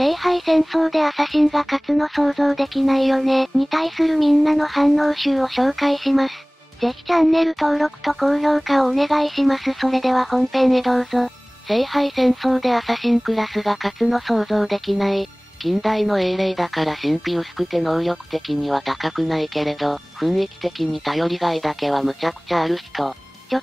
聖杯戦争でアサシンが勝つの想像できないよね。に対するみんなの反応集を紹介します。ぜひチャンネル登録と高評価をお願いします。それでは本編へどうぞ。聖杯戦争でアサシンクラスが勝つの想像できない。近代の英霊だから神秘薄くて能力的には高くないけれど、雰囲気的に頼りがいだけはむちゃくちゃある人。直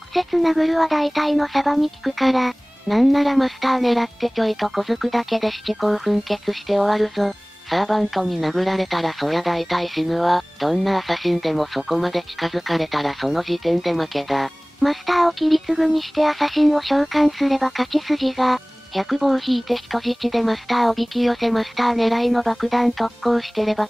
接殴るは大体のサバに効くから、なんならマスター狙ってちょいと小づくだけで七興奮血して終わるぞ。サーバントに殴られたらそりゃ大体死ぬわ。どんなアサシンでもそこまで近づかれたらその時点で負けだ。マスターを切り継ぐにしてアサシンを召喚すれば勝ち筋が、100棒引いて人質でマスターを引き寄せマスター狙いの爆弾特攻してれば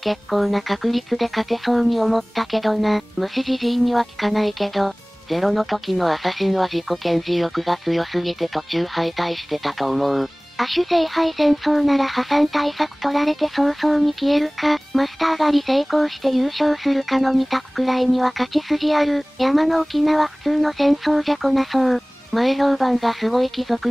結構な確率で勝てそうに思ったけどな。虫じじいには効かないけど。ゼロの時のアサシンは自己顕示欲が強すぎて途中敗退してたと思う。亜種聖杯戦争なら破産対策取られて早々に消えるか、マスター狩り成功して優勝するかの2択くらいには勝ち筋ある。山の沖縄普通の戦争じゃこなそう。前評判がすごい貴族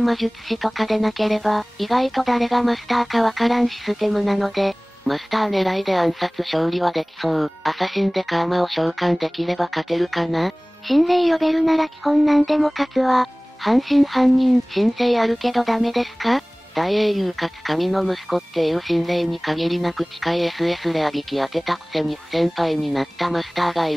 魔術師とかでなければ、意外と誰がマスターかわからんシステムなので、マスター狙いで暗殺勝利はできそう。アサシンでカーマを召喚できれば勝てるかな？心霊呼べるなら基本なんでも勝つわ。半身犯人、申請あるけどダメですか？大英雄かつ神の息子っていう心霊に限りなく近い SS レア引き当てたくせに不先輩になったマスターがい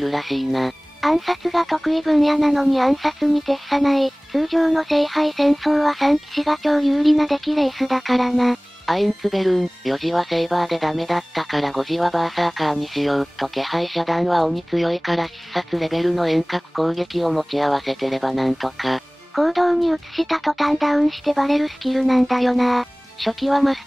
るらしいな。暗殺が得意分野なのに暗殺に徹さない。通常の聖杯戦争は3騎士が超有利な出来レースだからな。アインツベルン、4時はセイバーでダメだったから5時はバーサーカーにしようと気配遮断は鬼強いから必殺レベルの遠隔攻撃を持ち合わせてればなんとか。行動に移した途端ダウンしてバレるスキルなんだよな。初期はマス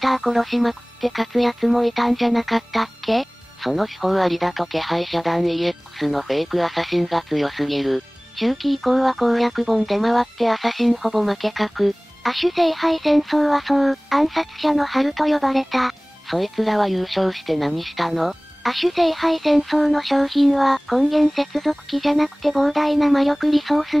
ター殺しまくって勝つやつもいたんじゃなかったっけ？その手法ありだと気配遮断 EX のフェイクアサシンが強すぎる。中期以降は攻略本で回ってアサシンほぼ負け格。亜種聖杯戦争はそう、暗殺者の春と呼ばれた。そいつらは優勝して何したの？亜種聖杯戦争の商品は根源接続機じゃなくて膨大な魔力リソース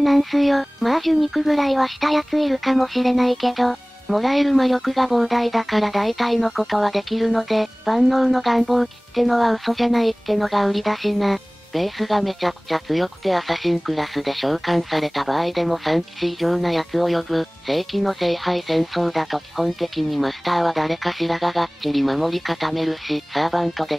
なんすよ。まあ受肉ぐらいはしたやついるかもしれないけど、もらえる魔力が膨大だから大体のことはできるので、万能の願望機ってのは嘘じゃないってのが売りだしな。ベースがめちゃくちゃ強くてアサシンクラスで召喚された場合でも3騎士以上な奴を呼ぶ、正規の聖杯戦争だと基本的にマスターは誰かしらががっちり守り固めるし、サーバントで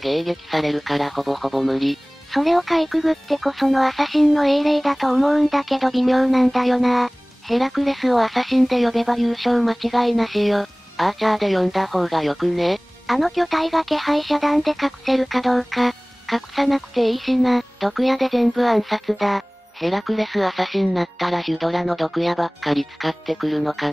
迎撃されるからほぼほぼ無理。それをかいくぐってこそのアサシンの英霊だと思うんだけど微妙なんだよな。ヘラクレスをアサシンで呼べば優勝間違いなしよ。アーチャーで呼んだ方がよくね？あの巨体が気配遮断で隠せるかどうか。隠さなくていいしな。毒矢で全部暗殺だ。ヘラクレスアサシンなったらヒュドラの毒矢ばっかり使ってくるのか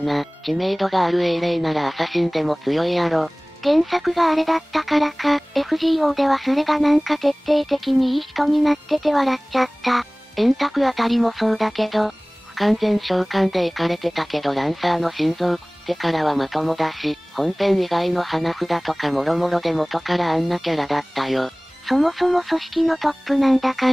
な。知名度がある英霊ならアサシンでも強いやろ。原作があれだったからか、FGO ではスレがなんか徹底的にいい人になってて笑っちゃった。円卓あたりもそうだけど、完全召喚で行かれてたけどランサーの心臓食ってからはまともだし、本編以外の花札とかもろもろで元からあんなキャラだったよ。そもそも組織のトップなんだか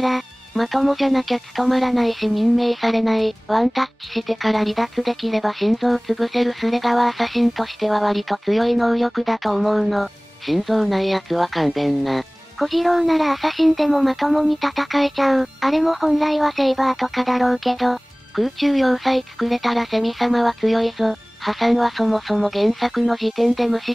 ら、まともじゃなきゃ務まらないし任命されない、ワンタッチしてから離脱できれば心臓潰せるスレガワアサシンとしては割と強い能力だと思うの。心臓ない奴は勘弁な。小次郎ならアサシンでもまともに戦えちゃう。あれも本来はセイバーとかだろうけど、空中要塞作れたらセミ様は強いぞ。破産はそもそも原作の時点で虫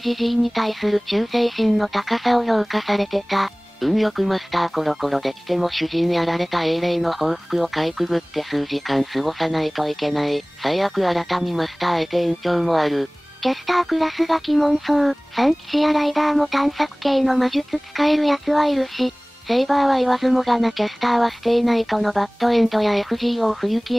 じじいに対する忠誠心の高さを評価されてた。運よくマスターコロコロできても主人やられた英霊の報復をかいくぐって数時間過ごさないといけない。最悪新たにマスター得て延長もある。キャスタークラスが鬼門そう。3騎士やライダーも探索系の魔術使えるやつはいるし、セイバーは言わずもがなキャスターはステイナイトのバッドエンドや FGO 冬木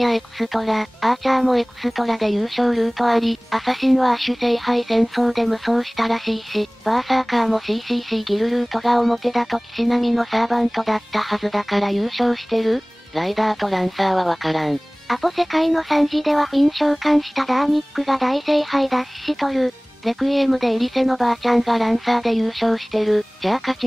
やエクストラ、アーチャーもエクストラで優勝ルートあり、アサシンはアッシュ聖杯戦争で無双したらしいし、バーサーカーも CCC ギルルートが表だと騎士並みのサーヴァントだったはずだから優勝してる？ライダーとランサーはわからん。アポ世界の三次ではフィン召喚したダーニックが大聖杯奪取しとる。レクイエムでエリセのばあちゃんがランサーで優勝してる。じゃあ勝ち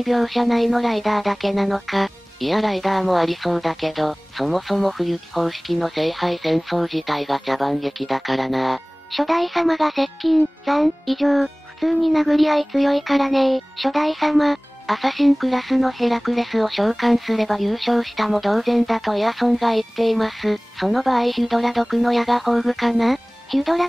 描写内のライダーだけなのか。いやライダーもありそうだけど、そもそも冬木方式の聖杯戦争自体が茶番劇だからな。初代様が接近、残、以上、普通に殴り合い強いからね初代様。アサシンクラスのヘラクレスを召喚すれば優勝したも同然だとイアソンが言っています。その場合ヒュドラ毒の矢が宝具かな？ヒュドラ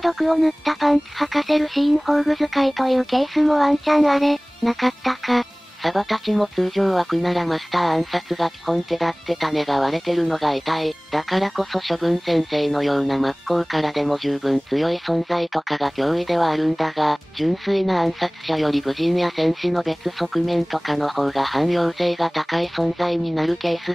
毒を塗ったパンツ履かせるシーン宝具使いというケースもワンチャンあれ、なかったか。サバたちも通常枠ならマスター暗殺が基本手だって種が割れてるのが痛い。だからこそ処分先生のような真っ向からでも十分強い存在とかが脅威ではあるんだが、純粋な暗殺者より武人や戦士の別側面とかの方が汎用性が高い存在になるケース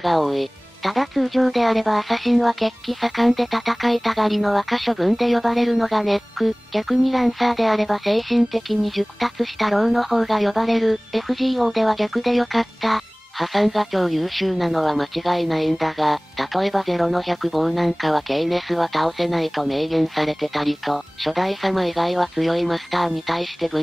が多い。ただ通常であればアサシンは血気盛んで戦いたがりの若処分で呼ばれるのがネック。逆にランサーであれば精神的に熟達したローの方が呼ばれる。FGO では逆でよかった。破産が超優秀なのは間違いないんだが、例えば0の100棒なんかはケイネスは倒せないと明言されてたりと、初代様以外は強いマスターに対して武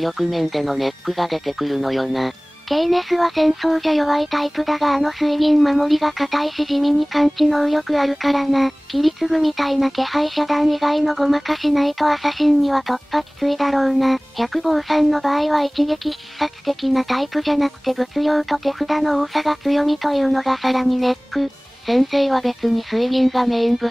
力面でのネックが出てくるのよな。ケイネスは戦争じゃ弱いタイプだがあの水銀守りが硬いし地味に感知能力あるからな。切り継ぐみたいな気配遮断以外のごまかしないとアサシンには突破きついだろうな。百坊さんの場合は一撃必殺的なタイプじゃなくて物量と手札の多さが強みというのがさらにネック。先生は別に水銀がメイン武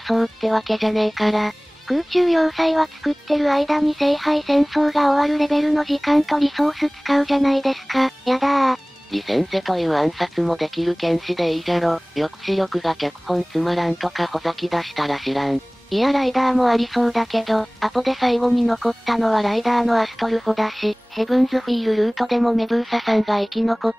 装ってわけじゃねえから、空中要塞は作ってる間に聖杯戦争が終わるレベルの時間とリソース使うじゃないですか。やだー。リセンセという暗殺もできる剣士でいいじゃろ。抑止力が脚本つまらんとかほざき出したら知らん。いやライダーもありそうだけど、アポで最後に残ったのはライダーのアストルフォだし、ヘブンズフィールルートでもメブーサさんが生き残っ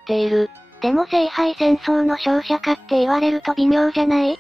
ている。でも聖杯戦争の勝者かって言われると微妙じゃない？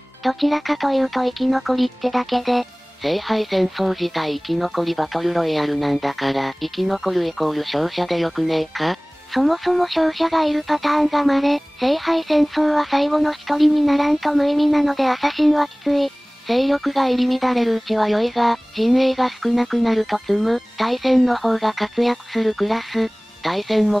どちらかというと生き残りってだけで、聖杯戦争自体生き残りバトルロイヤルなんだから、生き残るイコール勝者でよくねえか？そもそも勝者がいるパターンが稀、聖杯戦争は最後の一人にならんと無意味なのでアサシンはきつい。勢力が入り乱れるうちは良いが、陣営が少なくなると積む、対戦の方が活躍するクラス。対戦も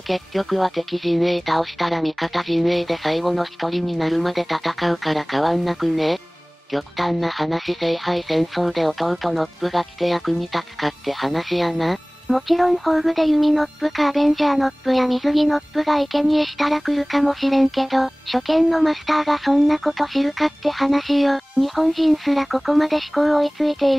結局は敵陣営倒したら味方陣営で最後の一人になるまで戦うから変わんなくね。極端な話聖杯戦争で弟ノップが来て役に立つかって話やな。もちろん宝具で弓ノップかアベンジャーノップや水着ノップが生贄したら来るかもしれんけど、初見のマスターがそんなこと知るかって話よ。日本人すらここまで思考追いついてい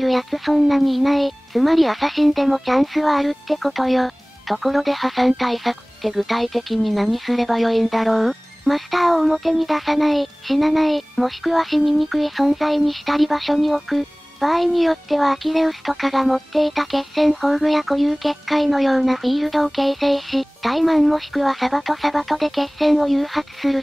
るやつそんなにいない。つまりアサシンでもチャンスはあるってことよ。ところで破産対策って具体的に何すればよいんだろう？マスターを表に出さない、死なない、もしくは死ににくい存在にしたり場所に置く。場合によってはアキレウスとかが持っていた決戦宝具や固有結界のようなフィールドを形成し、怠慢もしくはサバとサバとで決戦を誘発する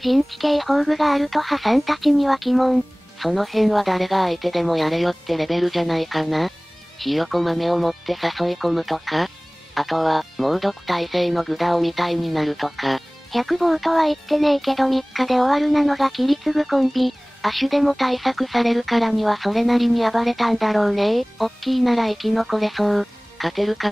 陣地系宝具があると破産たちには鬼門。その辺は誰が相手でもやれよってレベルじゃないかな。ひよこ豆を持って誘い込むとか。あとは、猛毒耐性のグダオみたいになるとか。100棒とは言ってねえけど3日で終わるなのが切り継ぐコンビ。アシュでも対策されるからにはそれなりに暴れたんだろうねおっきいなら生き残れそう。勝てるか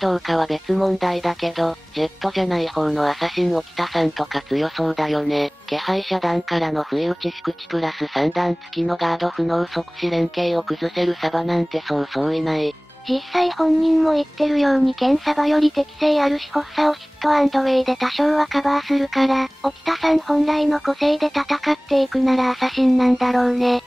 どうかは別問題だけど、ジェットじゃない方のアサシン沖田さんとか強そうだよね。気配遮断からの不意打ち宿地プラス3段付きのガード不能即死連携を崩せるサバなんてそうそういない。実際本人も言ってるようにケンサバより適性あるし発作をヒットウェイで多少はカバーするから、沖田さん本来の個性で戦っていくならアサシンなんだろうね。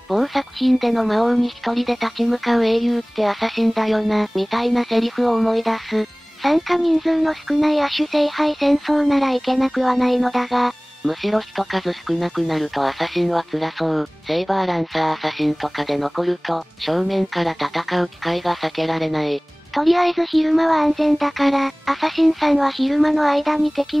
某作品での魔王に一人で立ち向かう英雄ってアサシンだよな、みたいなセリフを思い出す。参加人数の少ない亜種聖杯戦争ならいけなくはないのだが、むしろ人数少なくなるとアサシンは辛そう。セイバーランサーアサシンとかで残ると、正面から戦う機会が避けられない。とりあえず昼間は安全だから、アサシンさんは昼間の間に敵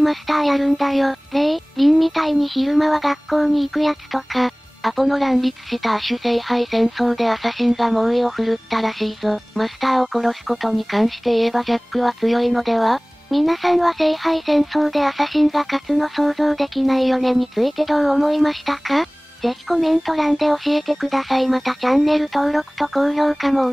マスターやるんだよ。レイ、リンみたいに昼間は学校に行くやつとか。アポの乱立した亜種聖杯戦争でアサシンが猛威を振るったらしいぞ。マスターを殺すことに関して言えばジャックは強いのでは？皆さんは聖杯戦争でアサシンが勝つの想像できないよねについてどう思いましたか？ぜひコメント欄で教えてくださいまたチャンネル登録と高評価もお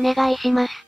願いします。